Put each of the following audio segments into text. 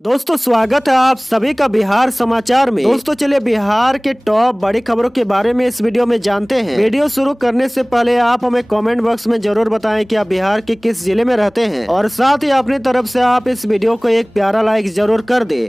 दोस्तों, स्वागत है आप सभी का बिहार समाचार में। दोस्तों, चलिए बिहार के टॉप बड़ी खबरों के बारे में इस वीडियो में जानते हैं। वीडियो शुरू करने से पहले आप हमें कमेंट बॉक्स में ज़रूर बताएँ कि आप बिहार के किस ज़िले में रहते हैं। और साथ ही अपनी तरफ़ से आप इस वीडियो को एक प्यारा लाइक ज़रूर कर दे।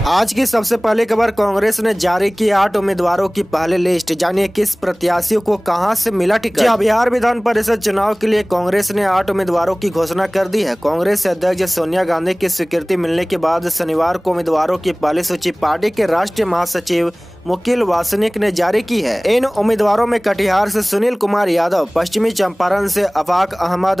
आज की सबसे पहली खबर कांग्रेस ने जारी की आठ उम्मीदवारों की पहले लिस्ट। जानिए किस प्रत्याशियों को कहाँ से मिला टिकट? बिहार विधान परिषद चुनाव के लिए कांग्रेस ने आठ उम्मीदवारों की घोषणा कर दी है। कांग्रेस अध्यक्ष सोनिया गांधी की स्वीकृति मिलने के बाद शनिवार को उम्मीदवारों की पहली सूची पार्टी के राष्ट्रीय महासचिव मुकिल वासनिक ने जारी की है। इन उम्मीदवारों में कटिहार से सुनील कुमार यादव, पश्चिमी चंपारण से अफाक अहमद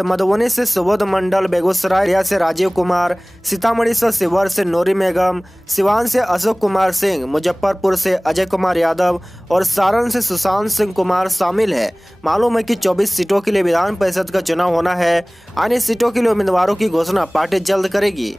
मधुबनी से सुबोध मंडल बेगूसराय से राजीव कुमार, सीतामढ़ी से शिवर से नूरी मेगम सिवान से अशोक कुमार सिंह, मुजफ्फरपुर से अजय कुमार यादव और सारण से सुशांत सिंह कुमार शामिल है। मालूम है कि 24 सीटों के लिए विधान परिषद का चुनाव होना है। अन्य सीटों के लिए उम्मीदवारों की घोषणा पार्टी जल्द करेगी।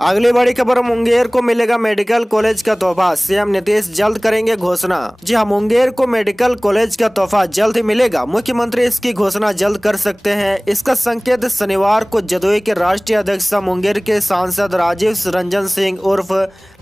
अगली बड़ी खबर मुंगेर को मिलेगा मेडिकल कॉलेज का तोहफा। सीएम नीतीश जल्द करेंगे घोषणा। जी हाँ मुंगेर को मेडिकल कॉलेज का तोहफा जल्द ही मिलेगा। मुख्यमंत्री इसकी घोषणा जल्द कर सकते हैं। इसका संकेत शनिवार को जदोई के राष्ट्रीय अध्यक्ष मुंगेर के सांसद राजीव रंजन सिंह उर्फ़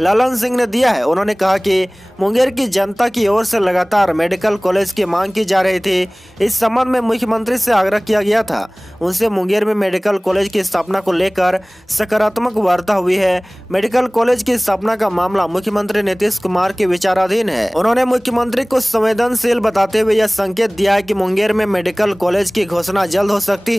ललन सिंह ने दिया है। उन्होंने कहा कि मुंगेर की जनता की ओर से लगातार मेडिकल कॉलेज की मांग की जा रही थी। इस संबंध में मुख्यमंत्री से आग्रह किया गया था। उनसे मुंगेर में मेडिकल कॉलेज की स्थापना को लेकर सकारात्मक वार्ता हुई है। मेडिकल कॉलेज की स्थापना का मामला मुख्यमंत्री नीतीश कुमार के विचाराधीन है। उन्होंने मुख्यमंत्री को संवेदनशील बताते हुए यह संकेत दिया है कि मुंगेर में मेडिकल कॉलेज की घोषणा जल्द हो सकती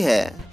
है।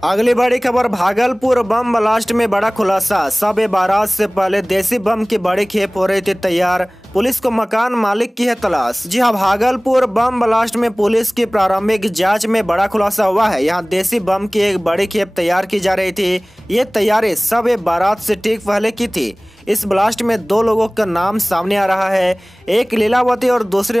अगली बड़ी खबर, भागलपुर बम ब्लास्ट में बड़ा खुलासा। सब बारात से पहले देसी बम की बड़ी खेप हो रही थी तैयार। पुलिस को मकान मालिक की है तलाश। जी हाँ भागलपुर बम ब्लास्ट में पुलिस की प्रारंभिक जाँच में बड़ा खुलासा हुआ है। यहाँ देसी बम की एक बड़ी खेप तैयार की जा रही थी। ये तैयारी सब बारात से ठीक पहले की थी। इस ब्लास्ट में दो लोगों का नाम सामने आ रहा है, एक लीलावती और दूसरे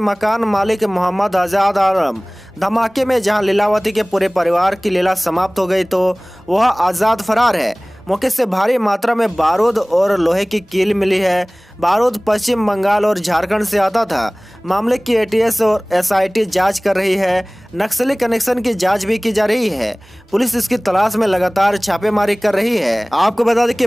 मकान मालिक मोहम्मद आज़ाद आलम। धमाके में जहाँ लीलावती के पूरे परिवार की लीला समाप्त हो गई तो वह आज़ाद फरार है। मौके से भारी मात्रा में बारूद और लोहे की कील मिली है। बारूद पश्चिम बंगाल और झारखंड से आता था। मामले की एटीएस और एसआईटी जाँच कर रही है। नक्सली कनेक्शन की जाँच भी की जा रही है। पुलिस इसकी तलाश में लगातार छापेमारी कर रही है। आपको बता दें कि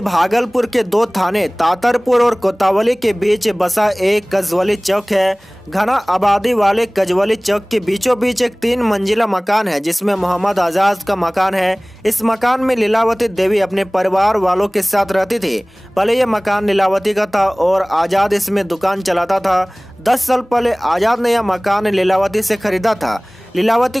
भागलपुर के दो थाने, तातरपुर और कोतावली के बीच बसा एक कजवली चौक है। घना आबादी वाले कजवली चौक के बीचों बीच एक तीन मंजिला मकान है, जिसमें मोहम्मद आज़ाद का मकान है। इस मकान में लीलावती देवी अपने परिवार वालों के साथ रहती थी। पहले यह मकान लीलावती का था और आज़ाद इसमें दुकान चलाता था, दस साल पहले आज़ाद ने यह मकान लीलावती से खरीदा था। लीलावती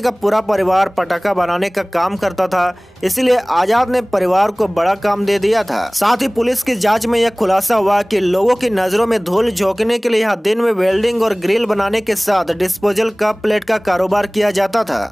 का पूरा परिवार पटाखा बनाने का काम करता था, इसलिए आज़ाद ने परिवार को बड़ा काम दे दिया था। साथ ही पुलिस की जाँच में यह खुलासा हुआ कि लोगों की नज़रों में धूल झोंकने के लिए यहाँ दिन में वेल्डिंग और ग्रिल बनाने के साथ डिस्पोजल कप प्लेट का कारोबार किया जाता था।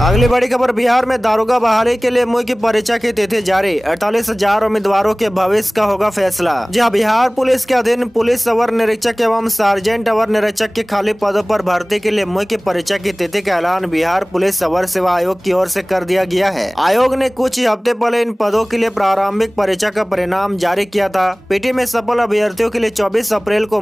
अगली बड़ी खबर, बिहार में दारोगा बहाली के लिए मुख्य परीक्षा की तिथि जारी। अड़तालीस हज़ार उम्मीदवारों के भविष्य का होगा फैसला। जहाँ बिहार पुलिस के अधीन पुलिस अवर निरीक्षक एवं सार्जेंट अवर निरीक्षक के खाली पदों पर भर्ती के लिए मुख्य परीक्षा की तिथि का ऐलान बिहार पुलिस अवर सेवा आयोग की ओर से कर दिया गया है। आयोग ने कुछ ही हफ़्ते पहले इन पदों के लिए प्रारंभिक परीक्षा का परिणाम जारी किया था। पीटी में सफल अभ्यर्थियों के लिए चौबीस अप्रैल को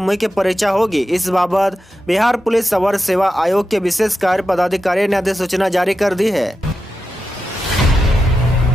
मुख्य परीक्षा होगी। इस बाबत बिहार पुलिस अवर सेवा आयोग के विशेष कार्य पदाधिकारी ने अधिसूचना जारी कर कर दी है।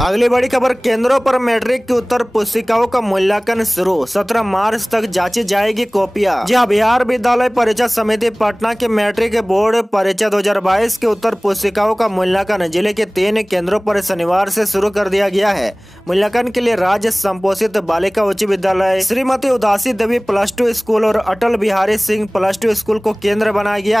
अगली बड़ी खबर, केंद्रों पर मैट्रिक की उत्तर पुस्तिकाओं का मूल्यांकन शुरू। 17 मार्च तक जांची जाएगी कॉपियाँ। जी बिहार विद्यालय परीक्षा समिति पटना के मैट्रिक बोर्ड परीक्षा 2022 के उत्तर पुस्तिकाओं का मूल्यांकन ज़िले के तीन केंद्रों पर शनिवार से शुरू कर दिया गया है। मूल्यांकन के लिए राज्य संपोषित बालिका उच्च विद्यालय श्रीमती उदासी देवी प्लस टू स्कूल और Atal Bihari Singh plus two school को केंद्र बनाया गया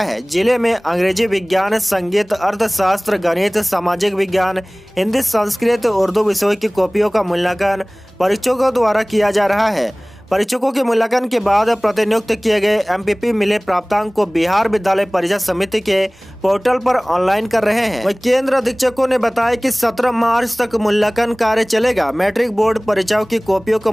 है। ज़िले में अंग्रेज़ी विज्ञान, संगीत, अर्थशास्त्र, गणित, सामाजिक विज्ञान, हिंदी, संस्कृत उर्दू विषय की कॉपियों का मूल्यांकन परीक्षकों द्वारा किया जा रहा है। परीक्षकों के मूल्यांकन के बाद प्रतिनियुक्त किए गए एमपीपी मिले प्राप्तांक को बिहार विद्यालय परिषद समिति के पोर्टल पर ऑनलाइन कर रहे हैं। वही केंद्र अधीक्षकों ने बताया कि 17 मार्च तक मूल्यांकन कार्य चलेगा। मैट्रिक बोर्ड परीक्षाओं की कॉपियों को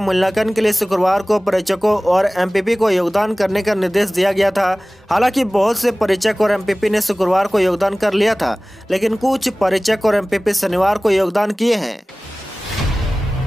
मूल्यांकन के लिए शुक्रवार को परीक्षकों और एमपीपी को योगदान करने का निर्देश दिया गया था। हालाँकि बहुत से परीक्षक और एमपीपी ने शुक्रवार को योगदान कर लिया था, लेकिन कुछ परीक्षक और एमपीपी शनिवार को योगदान किए हैं।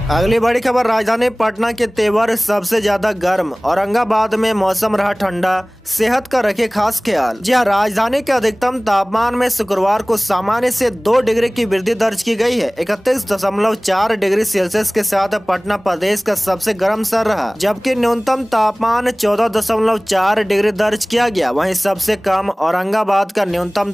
अगली बड़ी खबर, राजधानी पटना के तेवर सबसे ज़्यादा गर्म, औरंगाबाद में मौसम रहा ठंडा, सेहत का रखे खास ख्याल। जी हाँ राजधानी के अधिकतम तापमान में शुक्रवार को सामान्य से दो डिग्री की वृद्धि दर्ज की गई है, इकतीस दशमलव चार डिग्री सेल्सियस के साथ पटना प्रदेश का सबसे गर्म शहर रहा, जबकि न्यूनतम तापमान चौदह दशमलव चार डिग्री दर्ज किया गया, वहीं सबसे कम औरंगाबाद का न्यूनतम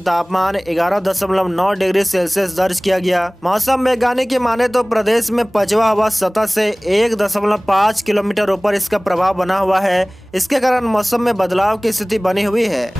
तापमान ग्यारह दशमलव नौ डिग्री सेल्सियस दर्ज किया गया। मौसम वैज्ञानिक की माने तो प्रदेश में पचवा हवा सतह से एक दशमलव पाँच किलोमीटर ऊपर इसका प्रभाव बना हुआ है। इसके कारण मौसम में बदलाव की स्थिति बनी हुई है।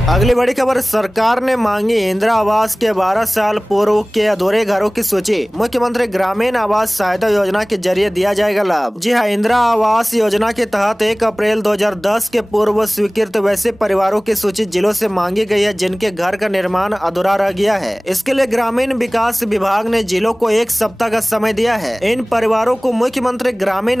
अगली बड़ी खबर, सरकार ने मांगी इंदिरा आवास के 12 साल पूर्व के अधूरे घरों की सूची। मुख्यमंत्री ग्रामीण आवास सहायता योजना के ज़रिए दिया जाएगा लाभ। जी हाँ इंदिरा आवास योजना के तहत 1 अप्रैल 2010 के पूर्व स्वीकृत वैसे परिवारों की सूची जिलों से मांगी गई है, जिनके घर का निर्माण अधूरा रह गया है। इसके लिए ग्रामीण विकास विभाग ने जिलों को एक सप्ताह का समय दिया है। इन परिवारों को मुख्यमंत्री ग्रामीण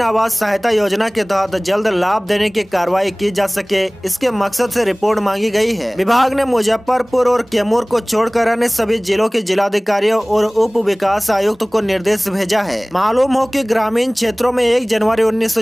आवास सहायता योजना के तहत जल्द लाभ देने की कार्रवाई की जा सके, इसके मकसद ऐसी रिपोर्ट मांगी गई है। विभाग ने मुजफ्फरपुर और कैमूर को छोड़कर अन्य सभी जिलों के जिलाधिकारियों और उप विकास आयुक्त को निर्देश भेजा है। मालूम हो कि ग्रामीण क्षेत्रों में एक जनवरी उन्नीस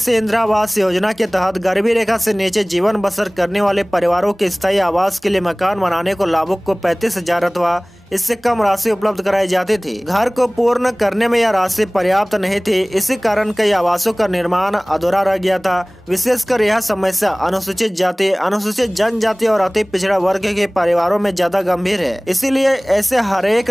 से इंदिरा आवास योजना के तहत गरीबी रेखा से नीचे जीवन बसर करने वाले परिवारों के स्थायी आवास के लिए मकान बनाने को लाभुक को पैंतीस हज़ार अथवा इससे कम राशि उपलब्ध कराई जाती थी। घर को पूर्ण करने में यह राशि पर्याप्त नहीं थी। इसी कारण कई आवासों का निर्माण अधूरा रह गया था। विशेषकर यह समस्या अनुसूचित जाति, अनुसूचित जनजाति और अति पिछड़ा वर्ग के परिवारों में ज़्यादा गंभीर है। इसीलिए ऐसे हरेक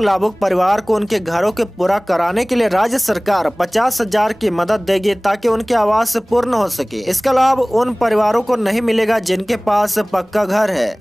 लाभुक परिवार को उनके घरों के पूरा कराने के लिए राज्य सरकार पचास हज़ार की मदद देगी ताकि उनके आवास पूर्ण हो सके। इसका लाभ उन परिवारों को नहीं मिलेगा जिनके पास पक्का घर है।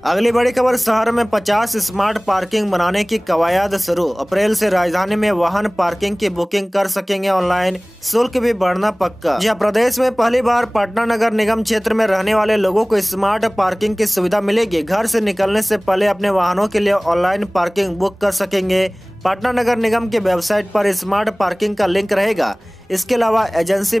अगली बड़ी खबर, शहर में 50 स्मार्ट पार्किंग बनाने की कवायद शुरू। अप्रैल से राजधानी में वाहन पार्किंग की बुकिंग कर सकेंगे ऑनलाइन। शुल्क भी बढ़ना पक्का। यह प्रदेश में पहली बार पटना नगर निगम क्षेत्र में रहने वाले लोगों को स्मार्ट पार्किंग की सुविधा मिलेगी। घर से निकलने से पहले अपने वाहनों के लिए ऑनलाइन पार्किंग बुक कर सकेंगे। पटना नगर निगम की वेबसाइट पर स्मार्ट पार्किंग का लिंक रहेगा। इसके अलावा एजेंसी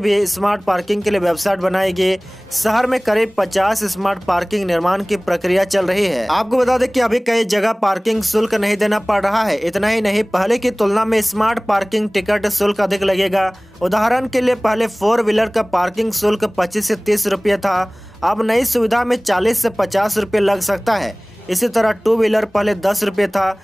भी स्मार्ट पार्किंग के लिए वेबसाइट बनाएगी। शहर में करीब 50 स्मार्ट पार्किंग निर्माण की प्रक्रिया चल रही है। आपको बता दें कि अभी कई जगह पार्किंग शुल्क नहीं देना पड़ रहा है। इतना ही नहीं, पहले की तुलना में स्मार्ट पार्किंग टिकट शुल्क अधिक लगेगा। उदाहरण के लिए, पहले फोर व्हीलर का पार्किंग शुल्क पच्चीस से तीस रुपये था। अब नई सुविधा में चालीस से पचास रुपये लग सकता है। इसी तरह टू व्हीलर पहले दस रुपये था,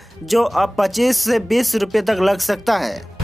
जो अब पच्चीस से बीस रुपये तक लग सकता है।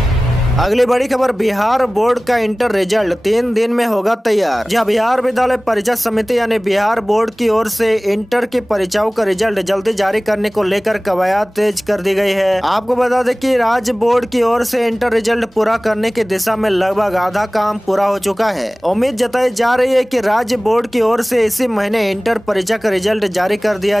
अगली बड़ी खबर, बिहार बोर्ड का इंटर रिज़ल्ट, तीन दिन में होगा तैयार। जहाँ बिहार विद्यालय परीक्षा समिति यानी बिहार बोर्ड की ओर से इंटर की परीक्षाओं का रिज़ल्ट जल्दी जारी करने को लेकर कवायद तेज कर दी गई है। आपको बता दें कि राज्य बोर्ड की ओर से इंटर रिज़ल्ट पूरा करने की दिशा में लगभग आधा काम पूरा हो चुका है। उम्मीद जताई जा रही है की राज्य बोर्ड की ओर से इसी महीने इंटर परीक्षा का रिज़ल्ट जारी कर दिया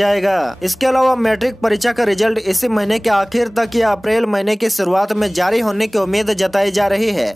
जाएगा। इसके अलावा मैट्रिक परीक्षा का रिज़ल्ट इसी महीने के आखिर तक या अप्रैल महीने की शुरुआत में जारी होने की उम्मीद जताई जा रही है।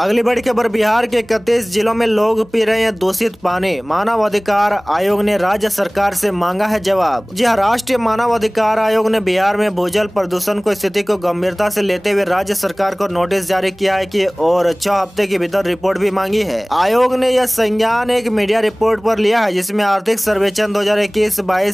अगली बड़ी खबर, बिहार के इकतीस जिलों में लोग पी रहे हैं दूषित पानी। मानव अधिकार आयोग ने राज्य सरकार से मांगा है जवाब। जी हाँ राष्ट्रीय मानव अधिकार आयोग ने बिहार में भूजल प्रदूषण को स्थिति को गंभीरता से लेते हुए राज्य सरकार को नोटिस जारी किया है कि और छह हफ़्ते के भीतर रिपोर्ट भी मांगी है। आयोग ने यह संज्ञान एक मीडिया रिपोर्ट पर लिया है, जिसमें आर्थिक सर्वेक्षण दो हज़ार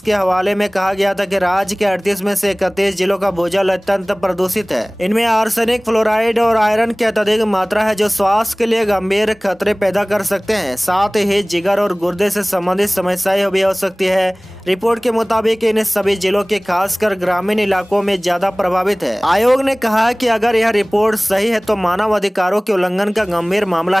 के हवाले में कहा गया था की राज्य के अड़तीस में से इकतीस जिलों का भूजल अत्यंत प्रदूषित है। इनमें आर्सेनिक फ्लोराइड और आयरन की अत्यधिक मात्रा है, जो स्वास्थ्य के लिए गंभीर खतरे पैदा कर सकते हैं। साथ ही जिगर और गुर्दे से संबंधित समस्याएँ भी हो सकती है। रिपोर्ट के मुताबिक इन सभी जिलों के खासकर ग्रामीण इलाकों में ज़्यादा प्रभावित है। आयोग ने कहा कि अगर यह रिपोर्ट सही है तो मानव अधिकारों के उल्लंघन का गंभीर मामला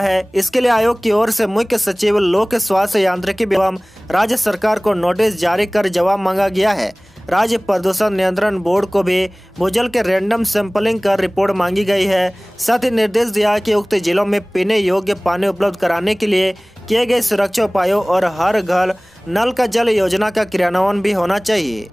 है। इसके लिए आयोग की ओर से मुख्य सचिव, लोक स्वास्थ्य यांत्रिकी एवं राज्य सरकार को नोटिस जारी कर जवाब मांगा गया है। राज्य प्रदूषण नियंत्रण बोर्ड को भी भूजल के रैंडम सैंपलिंग कर रिपोर्ट मांगी गई है। साथ ही निर्देश दिया कि उक्त जिलों में पीने योग्य पानी उपलब्ध कराने के लिए किए गए सुरक्षा उपायों और हर घर नल का जल योजना का क्रियान्वयन भी होना चाहिए।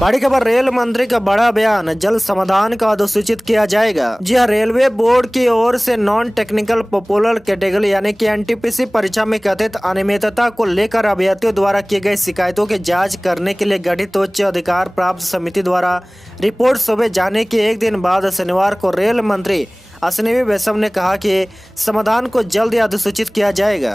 बड़ी खबर रेल मंत्री का बड़ा बयान, जल समाधान का अधिसूचित किया जाएगा। जी हाँ रेलवे बोर्ड की ओर से नॉन टेक्निकल पॉपुलर कैटेगरी यानी कि एनटीपीसी परीक्षा में कथित अनियमितता को लेकर अभ्यर्थियों द्वारा की गई शिकायतों की जाँच करने के लिए गठित उच्च अधिकार प्राप्त समिति द्वारा रिपोर्ट सुबह जाने के एक दिन बाद शनिवार को रेल मंत्री अश्विनी वैष्णव ने कहा कि समाधान को जल्द अधिसूचित किया जाएगा।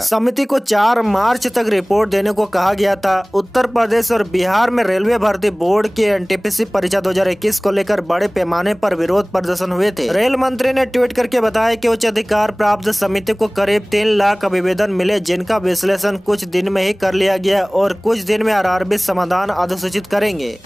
समिति को चार मार्च तक रिपोर्ट देने को कहा गया था। उत्तर प्रदेश और बिहार में रेलवे भर्ती बोर्ड की एनटीपीसी परीक्षा 2021 को लेकर बड़े पैमाने पर विरोध प्रदर्शन हुए थे। रेल मंत्री ने ट्वीट करके बताया कि उच्च अधिकार प्राप्त समिति को करीब तीन लाख अभिवेदन मिले, जिनका विश्लेषण कुछ दिन में ही कर लिया गया और कुछ दिन में आर समाधान अधिसूचित करेंगे।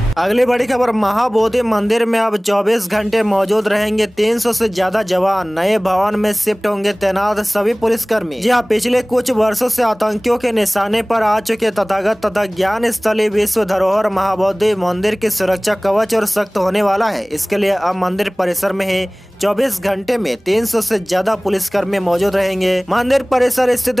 अगली बड़ी खबर, महाबोधि मंदिर में अब 24 घंटे मौजूद रहेंगे 300 से ज़्यादा जवान। नए भवन में शिफ्ट होंगे तैनात सभी पुलिसकर्मी। जी हाँ पिछले कुछ वर्षों से आतंकियों के निशाने पर आ चुके तथागत तथा ज्ञान स्थली विश्व धरोहर महाबोधि मंदिर की सुरक्षा कवच और सख्त होने वाला है। इसके लिए अब मंदिर परिसर में ही 24 घंटे में 300 से ज़्यादा पुलिसकर्मी मौजूद रहेंगे। मंदिर परिसर स्थित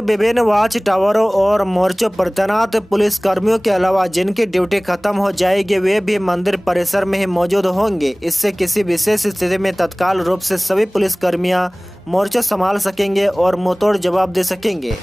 विभिन्न वाच टावरों और मोर्चों पर तैनात पुलिस कर्मियों के अलावा जिनकी ड्यूटी खत्म हो जाएगी, वे भी मंदिर परिसर में ही मौजूद होंगे। इससे किसी विशेष स्थिति में तत्काल रूप से सभी पुलिस कर्मियाँ मोर्चा संभाल सकेंगे और मुंहतोड़ जवाब दे सकेंगे।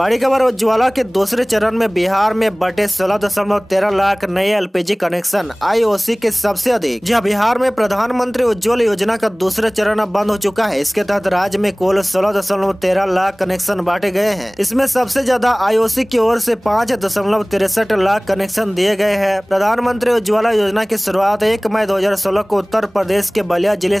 बड़ी खबर, उज्ज्वला के दूसरे चरण में बिहार में बटे सोलह दशमलव तेरह लाख नए एलपीजी कनेक्शन, आईओसी के सबसे अधिक। जहाँ बिहार में प्रधानमंत्री उज्ज्वल योजना का दूसरा चरण अब बंद हो चुका है, इसके तहत राज्य में कुल सोलह दशमलव तेरह लाख कनेक्शन बांटे गए हैं। इसमें सबसे ज़्यादा आईओसी की ओर से पाँच दशमलव तिरसठ लाख कनेक्शन दिए गए हैं। प्रधानमंत्री उज्ज्वला योजना की शुरुआत एक मई दो हज़ार सोलह को उत्तर प्रदेश के बलिया ज़िले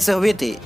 से हुई थी।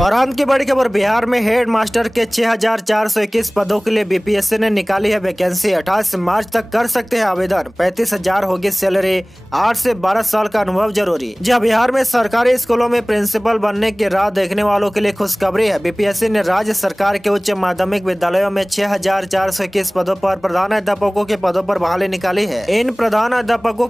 और अंत की बड़ी खबर बिहार में हेड मास्टर के 6,421 पदों के लिए बीपीएससी ने निकाली है वैकेंसी। 28 मार्च तक कर सकते हैं आवेदन। पैंतीस हज़ार होगी सैलरी। आठ से बारह साल का अनुभव ज़रूरी। जहाँ बिहार में सरकारी स्कूलों में प्रिंसिपल बनने की राह देखने वालों के लिए खुशखबरी है। बीपीएससी ने राज्य सरकार के उच्च माध्यमिक विद्यालयों में छह हज़ार चार सौ इक्कीस पदों पर प्रधान अध्यापकों के पदों पर बहाली निकाली है। इन प्रधान अध्यापकों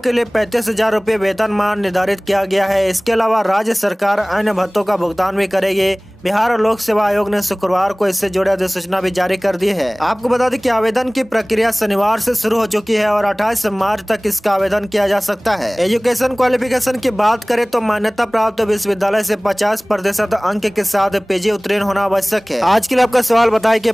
के लिए पैंतीस हज़ार वेतन मान निर्धारित किया गया है। इसके अलावा राज्य सरकार अन्य भत्तों का भुगतान भी करेगी। बिहार लोक सेवा आयोग ने शुक्रवार को इससे जुड़े अधिसूचना भी जारी कर दी है। आपको बता दें कि आवेदन की प्रक्रिया शनिवार से शुरू हो चुकी है और 28 मार्च तक इसका आवेदन किया जा सकता है। एजुकेशन क्वालिफिकेशन की बात करें तो मान्यता प्राप्त विश्वविद्यालय से 50 प्रतिशत अंक के साथ पीजी उत्तीर्ण होना आवश्यक है। आज के लिए आपका सवाल बताए की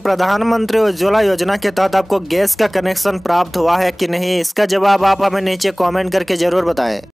प्रधानमंत्री उज्ज्वला योजना के तहत आपको गैस का कनेक्शन प्राप्त हुआ है की नहीं? इसका जवाब आप हमें नीचे कॉमेंट करके ज़रूर बताए।